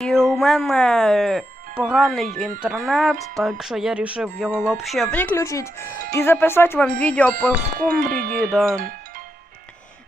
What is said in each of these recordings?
І у мене поганий інтернет, так що я вирішив його взагалі виключити і записати вам відео по скумбрії, да.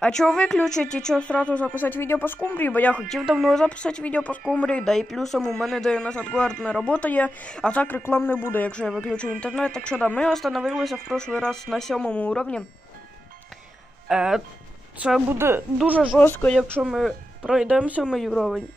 А чого виключити і чого сразу записати відео по скумбрії, бо я хотів давно записати відео по скумбрії, да і плюсом у мене де назад Guard не працює, а так реклам не буде, якщо я виключу інтернет. Так що да, ми остановилися в прошлий раз на сьомому уровні. Е, це буде дуже жорстко, якщо ми пройдемо сьомий уровень.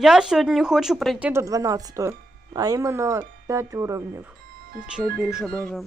Я сьогодні хочу прийти до 12, а іменно 5 уровнів. Чи більше даже.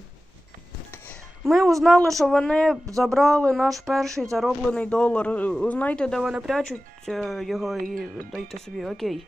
Ми узнали, що вони забрали наш перший зароблений долар. Узнайте, де вони прячуть е, його і дайте собі, окей.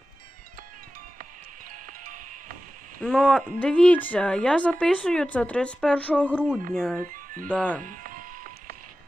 Ну, дивіться, я записую це 31 грудня. Да.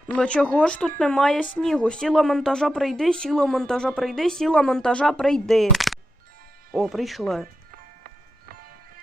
Ну чого ж тут немає снігу? Сіла монтажа прийди, сіла монтажа прийди, сіла монтажа прийди. О, прийшла.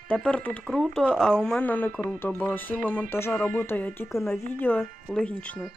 Тепер тут круто, а у мене не круто, бо сила монтажа працює тільки на відео. Логічно.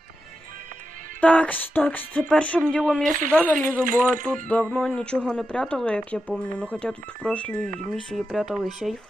Такс, такс, це першим ділом я сюди залізу, бо тут давно нічого не прятали, як я пам'ятаю. Ну хоча тут в прошлій місії прятали сейф.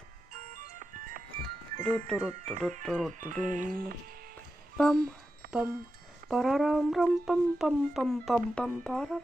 Ру-ту-ру-ту-ру-ту-ру-ту-ру. Пам, пам. Парарам рам пам пам пам пам пам пара.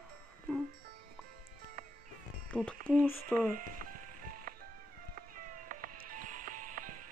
Тут пусто.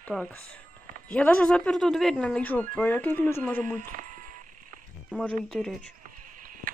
Так. Я даже заперту дверь не знайшов. Про який ключ може бути? Може йти річ.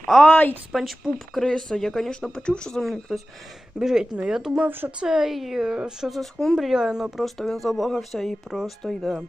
Ай, спанчпуп криса. Я, конечно, почув, що за мною хтось біжить, але я думав, що це е, що це скумбрія, але просто він забагався і просто йде.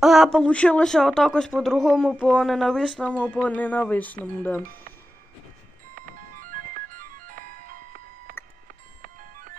А получилося отак ось по-другому, по ненависному, по ненависному, да.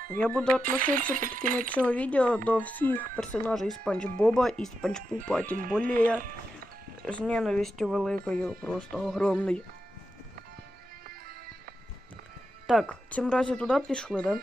Я буду относитися під кінець цього відео до всіх персонажей Спанч Боба і Спанч Пупа, тим більше з ненавистю великою, просто огромною. Так, цим разі туди пішли, да?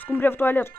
Скумбрія в туалет.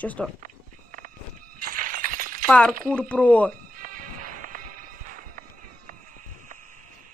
Чисто. Паркур про.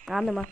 А, нема.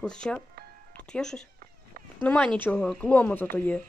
Тут ще. Тут є щось? Тут нема нічого. Кломо зато є.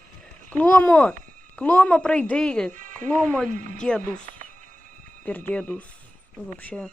Кломо! Кломо, прийди! Кломо, дедус. Пердедус. Ну, Вообще.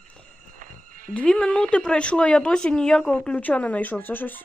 Дві минути пройшло, я досі ніякого ключа не знайшов. Це щось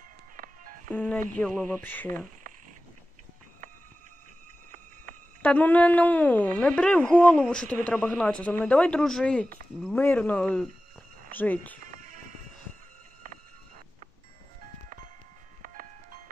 не діло вообще. Та ну не ну, не бери в голову, що тобі треба гнатися за мною. Давай дружить, мирно жить.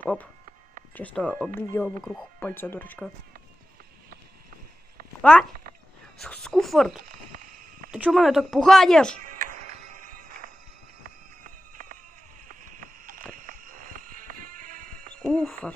Оп. Чисто обвів вокруг пальця дурачка. А! Скуфорд! Ти чого мене так пугаєш? Скуфорд.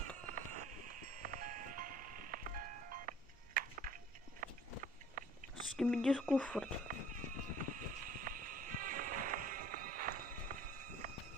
Скибиди Скуфорд.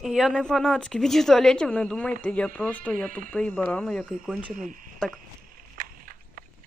Я не фанат скибиді туалетів, не думайте, я просто я тупий баран, який кончений. Так.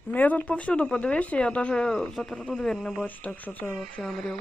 Ну я тут повсюду подивився, я даже заперту двері не бачу, так що це взагалі Unreal.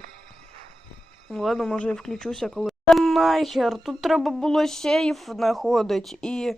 Ну ладно, може я включуся, коли. Та нахер, тут треба було сейф знаходити і.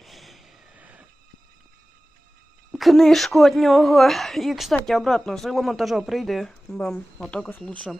Книжку від нього. І, кстати, обратно, сила монтажа прийде. Бам, а так лучше.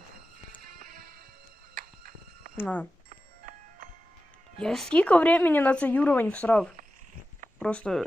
На. Я скільки времени на цей уровень всрав? Просто.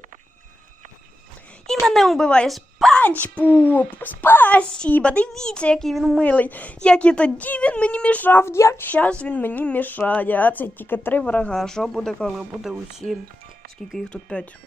І мене вбиває спанч пуп! Спасіба! Дивіться, який він милий. Як і тоді він мені мішав, як зараз він мені мішає. А це тільки три врага. Що буде, коли буде усі? Скільки їх тут п'ять?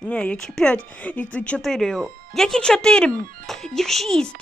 Ні, які п'ять? Їх тут чотири. Які чотири? Їх шість.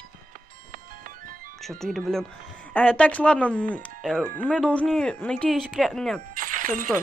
Чотири, блін. Э, так, ладно, м, э, мы должны найти секрет... Нет, це не то.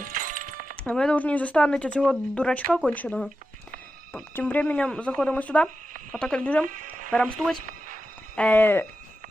Мы должны застануть цього дурачка конченого. П- Тим временем заходимо сюди. Отак от біжимо. Беремо стулець. Е,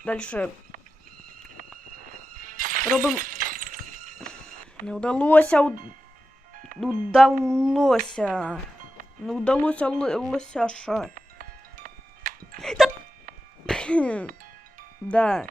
дальше. Робимо. Не удалося. у- Удалося. Не удалося л- лосяша. Та... Да.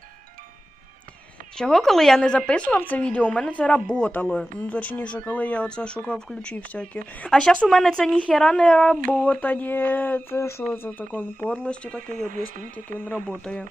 Чого, коли я не записував це відео, у мене це работало. Ну, точніше, коли я оце шукав ключі всякі. А зараз у мене це ніхера не работає. Це що за закон подлості такий, об'ясніть, як він работає.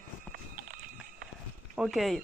Окей.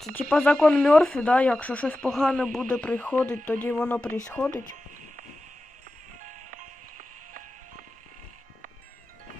Це типа закон Мерфі, да? Якщо щось погане буде приходить, тоді воно приходить.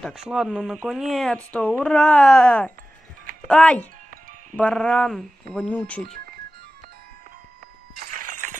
Так, ладно, наконец-то, ура! Ай! Баран вонючий.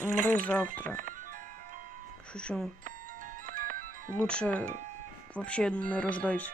Умри завтра. Шучу. Лучше вообще не рождайся.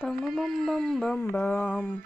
Бам-бам-бам-бам-бам.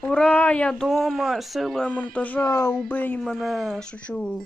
Ура, я дома, силою монтажа, убий мене, шучу.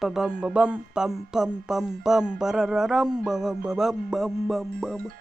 Па-бам-ба-бам, пам-пам-пам-пам, барарарам, ба-бам-ба-бам-бам-бам-бам.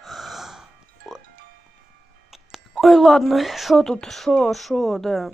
Ой, ладно, що тут, що, що, де?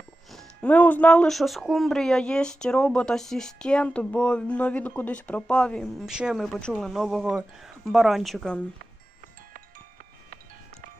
Ми узнали, що Скумбрія є робот-асистент, бо ну, він кудись пропав, і ще ми почули нового баранчика.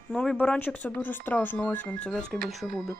Новий баранчик це дуже страшно, ось він, советський большегубик.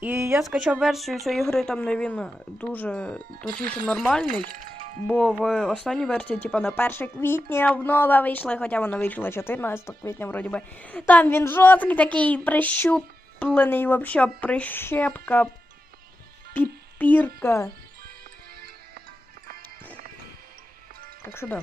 І я скачав версію цієї гри, там не він дуже точніше нормальний. Бо в останній версії, типа на 1 квітня обнова вийшла, хоча вона вийшла 14 квітня, вроді би. Там він жорсткий такий прищуплений, вообще прищепка, піпірка. Так що да.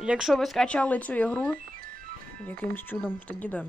Якщо ви скачали цю ігру, якимсь чудом, тоді да.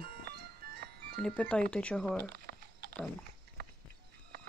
Не питайте чого там.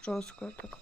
Жорстко так.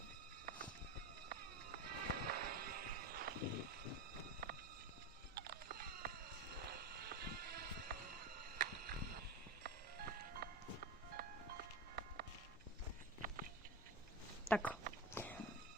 Так.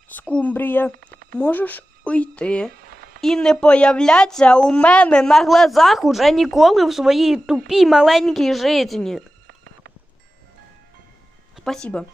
Скумбрія, можеш уйти і не появляться у мене на глазах уже ніколи в своїй тупій маленькій житті. Спасибо.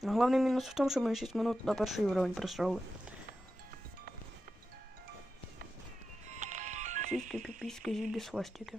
Главный минус в том, что мы 6 минут на перший уровень просрали. Сиськи, пиписьки, зиги, свастики.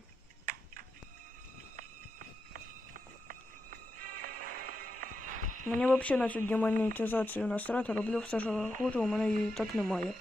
Мені взагалі на цю демонетизацію насрати, роблю все, що хочу, у мене її так немає.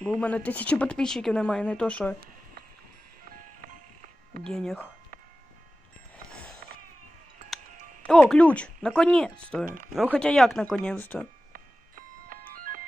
Бо у мене тисячі підписчиків немає, не то що денег. О, ключ! Наконец-то! Ну хотя як наконец-то?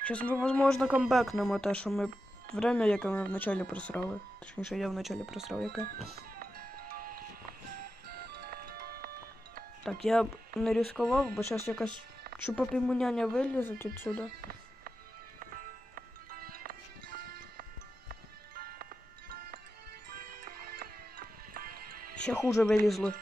Сейчас ми, возможно, камбекнемо те, що ми время, яке ми вначале просрали. Точніше, я вначале просрав яке. Так, я б не ризикував, бо зараз якась чупапімуняня вилізуть відсюди. Ще хуже вилізли.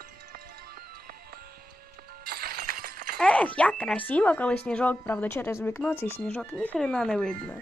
Ех, як красиво, коли сніжок, правда, через вікно цей сніжок ніхрена не видно.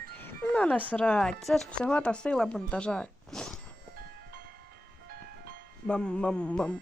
Ну насрать, це ж всього та сила монтажа. Бам-бам-бам.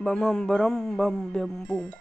Бам-бам-барам-бам-бям-бум.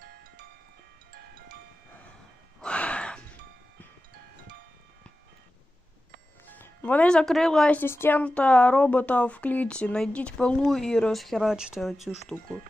Вони закрили асистента робота в клітці. Найдіть пилу і розхерачте оцю штуку.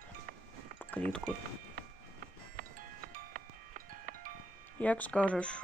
Клітку. Як скажеш.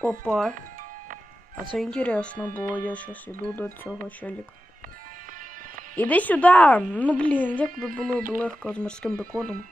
Опа. А це інтересно, бо я зараз іду до цього челіка. Іди сюди! Ну блін, як би було б легко з морським беконом,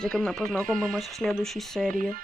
з яким ми познайомимося в слідущій серії.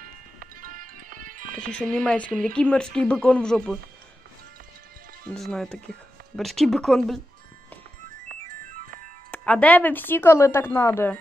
Точніше німецьким. Який морський бекон в жопу? Не знаю таких. Морський бекон, блін. А де ви всі, коли так надо?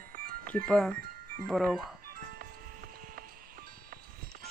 Типа, борох.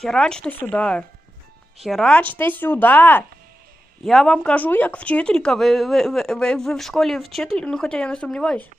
Херачте сюди. Херачте сюди. Я вам кажу, як вчителька. Ви, ви, ви, ви, в школі вчитель, ну хоча я не сумніваюсь.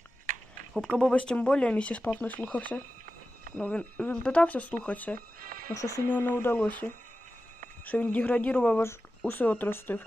Губка Боба тим більше, місіс Пав не слухався. Ну він він слухаться. Но ну, але щось у него не вдалося. Що він деградировал аж усы отрастив.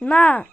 На!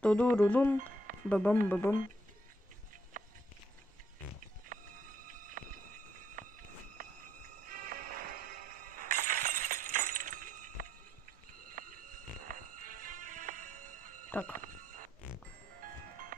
Тодурудум, бабам-бабам.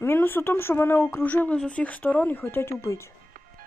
Мінус у тому, що мене окружили з усіх сторон і хочуть убити.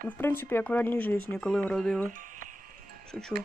Ну, в принципі, як в реальній житті, коли вродили. Шучу.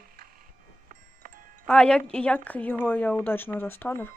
А, як, як його я удачно застанув.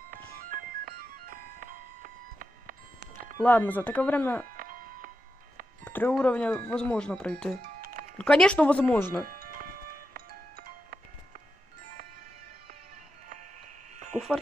Ладно, за такое время три уровня возможно пройти. Ну, конечно, возможно. Куфар.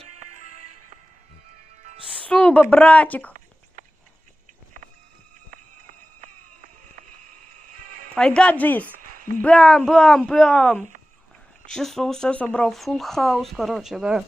Суба, братик. I got this. Бам, бам, бам. Чисто усе собрав. Фулл хаус, короче, да.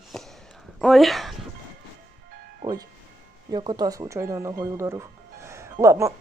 Ой. Ой. Я кота случайно ногою ударив. Ладно.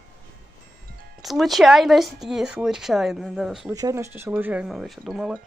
Случайность є случайно, да. Случайності случайно, ви думали.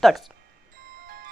Так.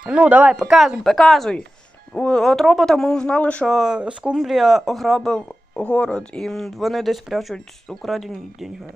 Ну, давай, показуй, показуй. От робота ми узнали, що Скумбрія ограбив город, і вони десь прячуть украдені деньги.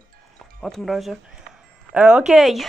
От мразі. Е, окей.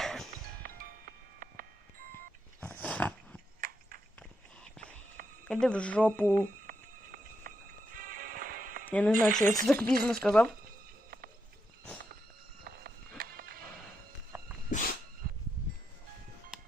Іди в жопу. Я не знаю, чи я це так пізно сказав.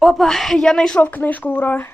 Опа, я знайшов книжку, ура.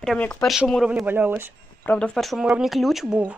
Прям як в першому уровні валялась. Правда, в першому уровні ключ був.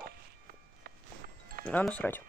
А, насрать.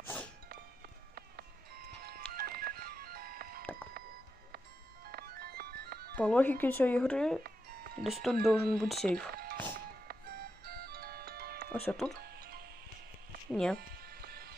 Логіці цієї гри десь тут должен бути сейф. Ось тут. Ні.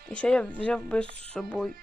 І ще я взяв би з собою.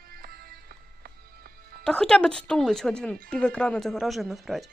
Та хоча б стулець, хоч він пів екрану гаражу насрать.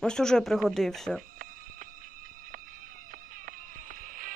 Ось уже пригодився.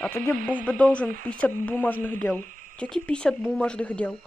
А тоді був би должен 50 бумажних дел. Які 50 бумажних дел?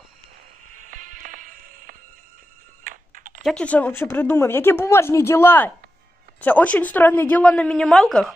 Як я це вообще придумав? Які бумажні діла? Це очень странні діла на мінімалках.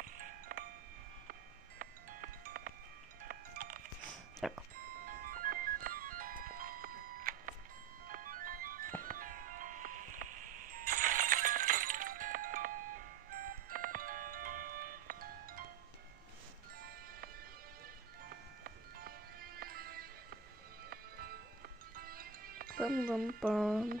Пам-пам-пам.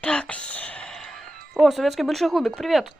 Такс. О, советский большой кубик, привет.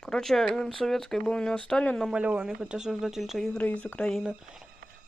Короче, він советський був у нього Сталін намальований, хоча создатель цієї ігри із України.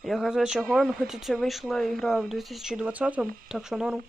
Я казав, чого, ну хоча це вийшла ігра в 2020-му, так що норм.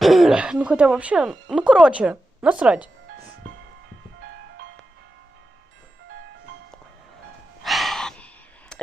ну хоча вообще, ну короче, насрать.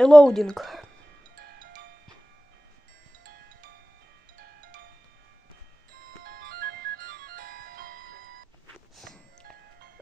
Елоудінг.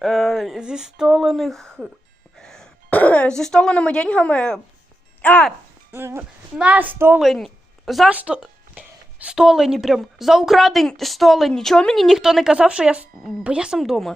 Е, зі столених. зі столеними деньгами. А! На столень. За сто. Столені прям. За украдені столені. Чого мені ніхто не казав, що я. Бо я сам дома.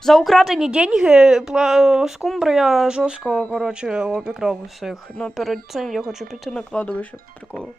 За украдені деньги пла... скумбрія жорстко, коротше, обікрав усіх. Ну перед цим я хочу піти на кладовище по приколу.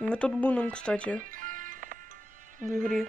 Ми тут будемо, кстати. В ігрі.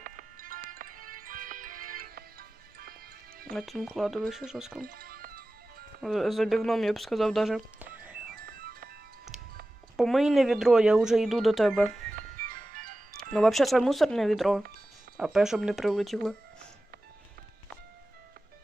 На цьому кладовищі жорсткому. Забігном, я б сказав, даже. Помийне відро, я вже йду до тебе. Ну, вообще це мусорне відро. АП, щоб не прилетіло.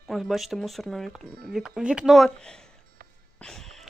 Ось, бачите, мусорне вікно. Вік... Вікно.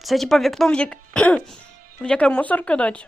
Це типа вікно, в, як... в яке мусор кидать.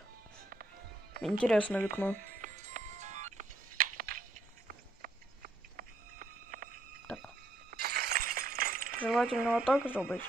Інтересне вікно. Так. Желательно отак зробити.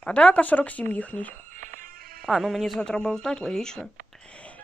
А де АК-47 їхній? А, ну мені це треба узнати, логічно.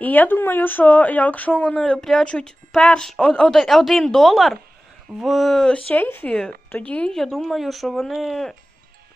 І я думаю, що якщо вони прячуть перш од- од- один долар в сейфі, тоді я думаю, що вони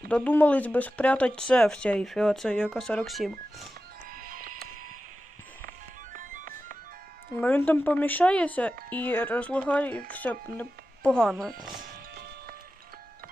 додумались би спрятати це в сейфі, оце як 47. Бо він там поміщається і розлагається непогано.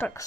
Так.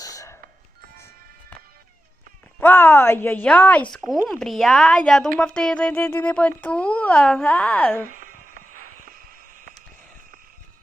Ай-яй-яй, скумбрія, я думав, ти, ти, ти, ти не поту, ага.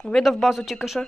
Видав базу тільки що.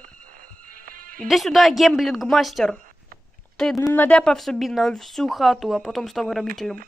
Іди сюди, гемблінг мастер. Ти надепав собі на всю хату, а потім став грабителем.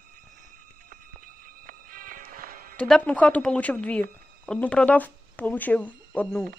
Ти депнув хату, получив дві. Одну продав, получив одну.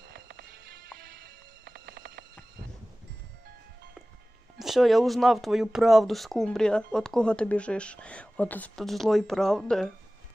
Все, я узнав твою правду, скумбрія. От кого ти біжиш? От злої правди.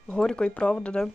Горької правди, да?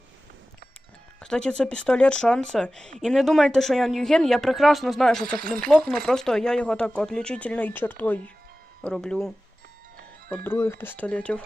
Кстати, це пістолет шанса. І не думайте, що я Ньюген, я прекрасно знаю, що це флінтлок, але просто я його так отличительною чертою роблю. От других пістолетів.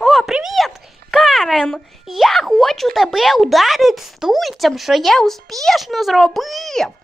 О, привіт! Карен! Я хочу тебе ударити стульцем, що я успішно зробив.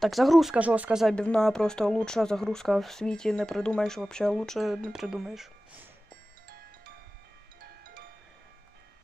Так, загрузка жорстка забівна, просто лучша загрузка в світі не придумаєш вообще, лучше не придумаєш.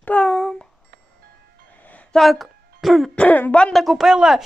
Пам. Так. Банда купила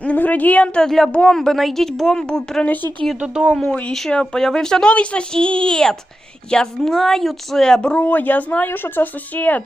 інгредієнти для бомби. Найдіть бомбу принесіть її додому. І ще появився новий сусід. Я знаю це, бро, я знаю, що це сусід.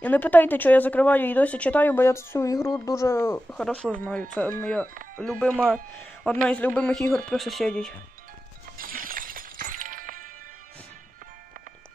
І не питайте, що я закриваю і досі читаю, бо я цю ігру дуже хорошо знаю. Це моя любима, одна із любимих ігор про сусідів.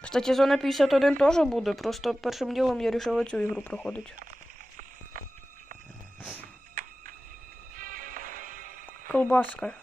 Кстати, зона 51 теж буде, просто першим ділом я вирішила цю ігру проходити. Колбаска.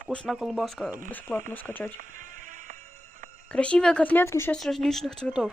Вкусная колбаска, бесплатно скачать. Красивые котлетки, 6 различных цветов.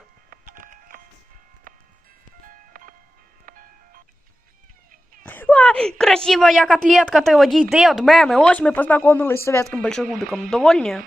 Красивая котлетка, ти одійди від мене. Ось ми познайомились з совєтським большегубиком. Довольні?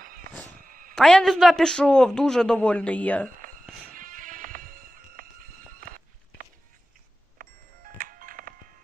А я не туди пішов, дуже довольний я.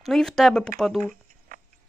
Ну і в тебе попаду.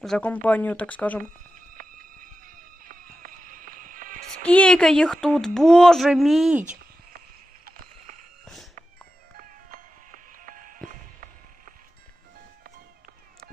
За компанію, так скажем. Скільки їх тут, боже мій!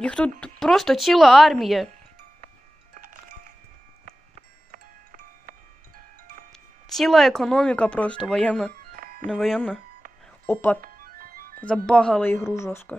Їх тут просто ціла армія. Ціла економіка просто воєнна. Не воєнна. Опа. Забагали ігру жорстко.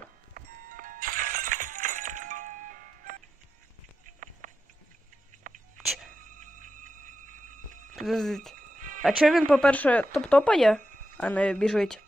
А чого він, по-перше, топ-топає, а не біжить?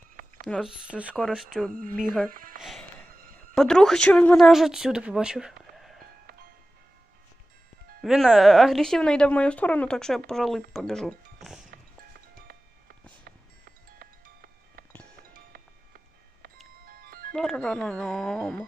Ну, з скоростю біга. По-друге, що він мене аж отсюди побачив. Він е, агресивно йде в мою сторону, так що я, пожалуй, побіжу. Барарарам.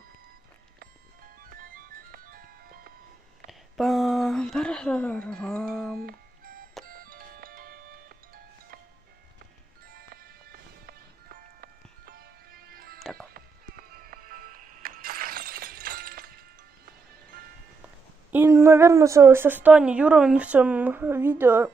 І, наверное, ось останній уровень в цьому відео.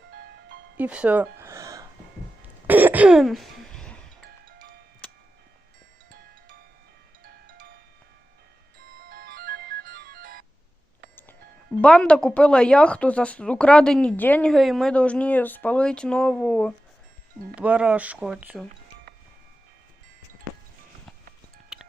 І все. Банда купила яхту за с- украдені деньги, і ми повинні спалити нову барашку цю.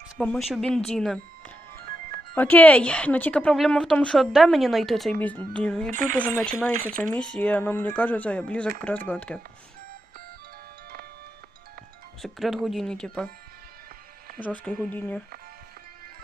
З помощью бензина. Окей, но тільки проблема в тому, що де мені знайти цей бензин? І тут уже починається ця місія, но мені кажется, я близок к разгадке. Секрет Гудіні, типа. Жорсткий Гудіні.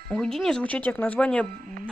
Гудіні звучить як названня,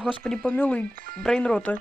господи помилуй, брейнрота.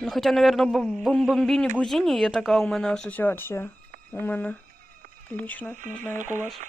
Ну, хоча, наверное, бомбомбіні Гузіні є така у мене асоціація. У мене. Лично, не знаю, як у вас.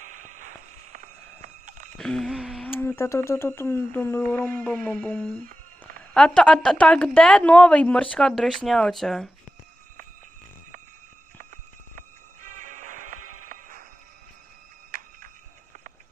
А, та, а, та, так де новий морська дресня оця?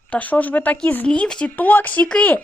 Та що ж ви такі злі всі токсики?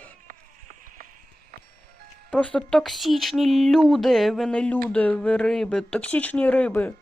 просто токсичні люди. Ви не люди, ви риби. Токсичні риби.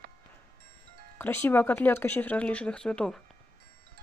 Красивая котлетка шесть различных цветов.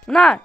На!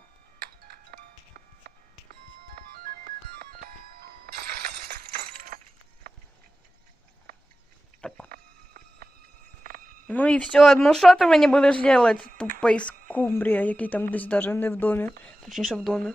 і все, ну що ти мені будеш делать, тупий скумбрія, який там десь даже не в домі. Точніше в домі.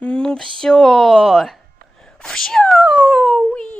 Ну все. Все.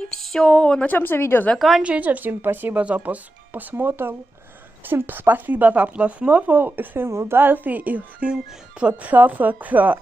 И все. На этом видео заканчивается. Всем спасибо за пос посмотр. Всем спасибо за просмотр. И всем удачи. И всем пока-пока.